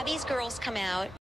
Abby's girls come out.